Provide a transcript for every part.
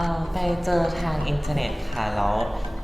เอ่อไปเจอทางอินเทอร์เน็ตค่ะ แล้ว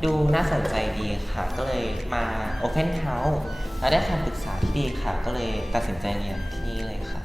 ดูน่าสนใจดีค่ะ ก็เลยมา Open House แล้วได้คำปรึกษาที่ดีค่ะ ก็เลยตัดสินใจเรียนที่นี่เลยค่ะ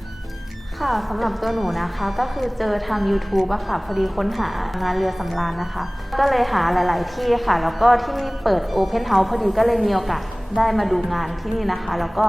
ค่ะสำหรับตัวหนูนะคะก็คือเจอทาง YouTube อะค่ะ พอดีค้นหางานเรือสำราญนะคะ ก็เลยหาหลาย ๆ ที่ค่ะ แล้วก็ที่นี่เปิด Open House พอดีก็เลยมีโอกาสได้มาดูงานที่นี่นะคะ แล้วก็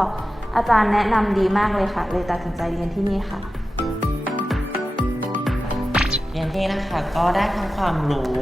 อาจารย์แนะนำดีมากเลยค่ะ เลยตัดสินใจเรียนที่นี่ค่ะ ที่นี่นะคะก็ได้ทั้งความรู้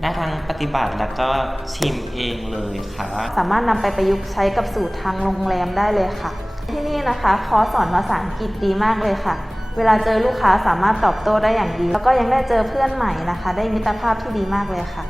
ได้ทั้งปฏิบัติแล้วก็ชิมเองเลยค่ะ สามารถนำไปประยุกต์ใช้กับสูตรทางโรงแรมได้เลยค่ะ ที่นี่นะคะคอร์สสอนภาษาอังกฤษดีมากเลยค่ะ เวลาเจอลูกค้าสามารถตอบโต้ได้อย่างดี แล้วก็ยังได้เจอเพื่อนใหม่นะคะ ได้มิตรภาพที่ดีมากเลยค่ะ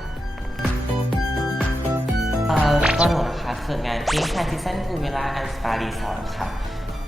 เอ่อตัวหนูนะคะฝึกงานที่ Transition to Villa and Spa Resort ค่ะ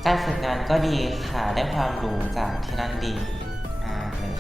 การฝึกงานก็ดีค่ะ ได้ความรู้จากที่นั่นดีมากเลย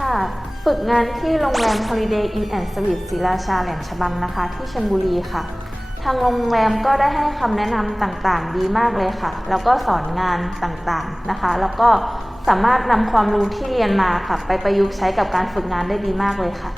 ค่ะ ฝึกงานที่โรงแรม Holiday Inn and Suites ศรีราชาแหลมฉบังนะคะ ที่ชลบุรีค่ะ ทางโรงแรมก็ได้ให้คำแนะนำต่างๆ ดีมากเลยค่ะ แล้วก็สอนงานต่างๆนะคะ แล้วก็สามารถนำความรู้ที่เรียนมาค่ะ ไปประยุกต์ใช้กับการฝึกงานได้ดีมากเลยค่ะ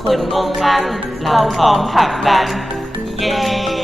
คุณมุ่งมั่นเราพร้อมผลักดัน เย้